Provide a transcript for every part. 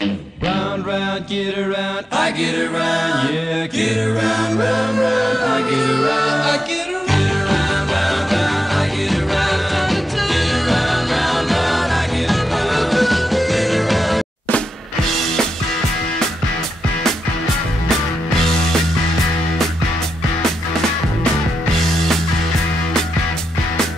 Round, round, get around, I get around, yeah, get around, round, round, I get around, I get around,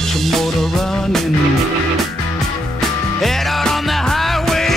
Get your motor running. Head out on the highway.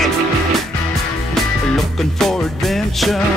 Looking for adventure.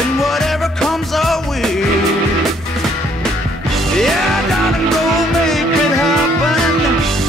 And whatever comes our way. Yeah, darling, go make it happen.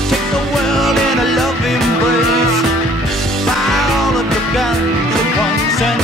Take the world in a love embrace. Fire all of your guns at once and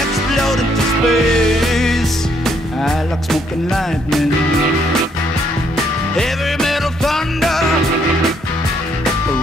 explode into space. I like smoking lightning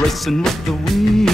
racing with the wind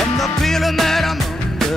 and the feeling that I'm under.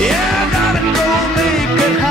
Yeah, darling, go make it